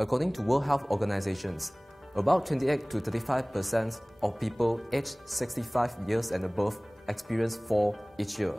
According to World Health Organizations, about 28 to 35% of people aged 65 years and above experience fall each year.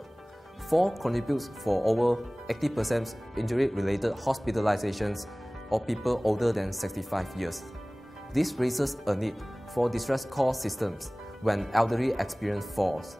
Fall contributes for over 80% injury-related hospitalizations of people older than 65 years. This raises a need for distress call systems when elderly experience falls.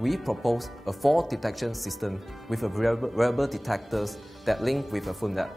We propose a fall detection system with a wearable detectors that link with a phone app.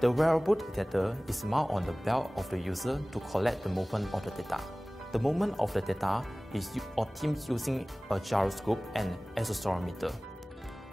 The wearable detector is mounted on the belt of the user to collect the movement of the data. The movement of the data is obtained using a gyroscope and accelerometer.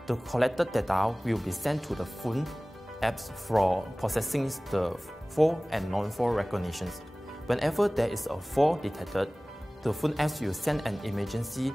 The collected data will be sent to the phone apps for processing the fall and non-fall recognitions. Whenever there is a fall detected, the phone apps will send an emergency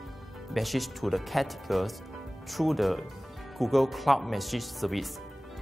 message to the caretakers through the Google Cloud Message Service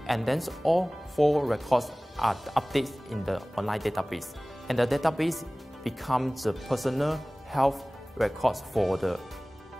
and then all four records are updated in the online database. And the database becomes the personal health records for the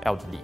elderly.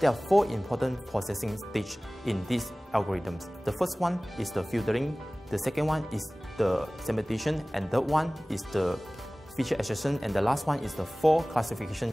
There are four important processing stages in these algorithms. The first one is the filtering, the second one is the segmentation, and the third one is the feature extraction, and the last one is the four classification.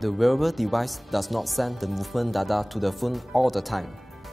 The wearable device does not send the movement data to the phone all the time.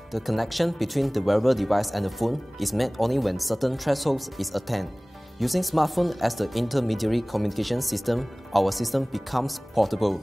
The connection between the wearable device and the phone is made only when certain thresholds is attained. Using smartphone as the intermediary communication system, our system becomes portable.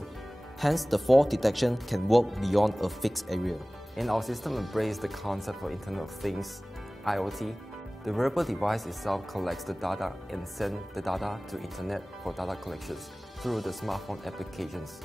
Hence, the fall detection can work beyond a fixed area. And our system embraces the concept of Internet of Things, IoT. The wearable device itself collects the data and sends the data to Internet for data collections through the smartphone applications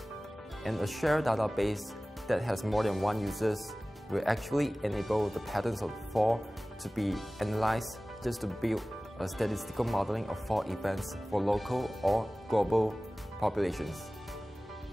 and a shared database that has more than one users will actually enable the patterns of fall to be analyzed just to build a statistical modeling of fall events for local or global populations.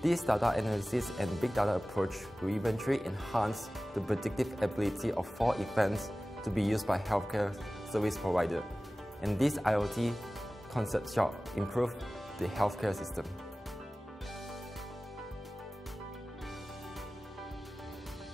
This data analysis and big data approach will eventually enhance the predictive ability of fall events to be used by healthcare service provider. And this IoT concept shall improve the healthcare system.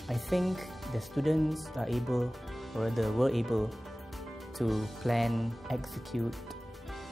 I think the students are able, or rather were able, to plan, execute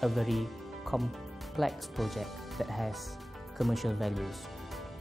a very complex project that has commercial values.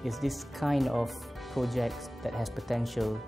It's this kind of projects that has potential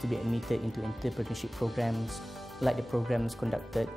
to be admitted into entrepreneurship programs like the programs conducted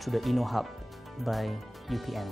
through the InnoHub by UPM.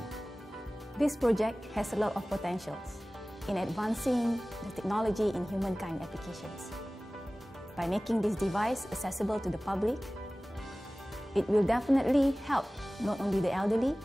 This project has a lot of potentials in advancing the technology in humankind applications. By making this device accessible to the public, it will definitely help not only the elderly,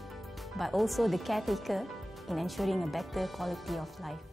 but also the caretaker in ensuring a better quality of life.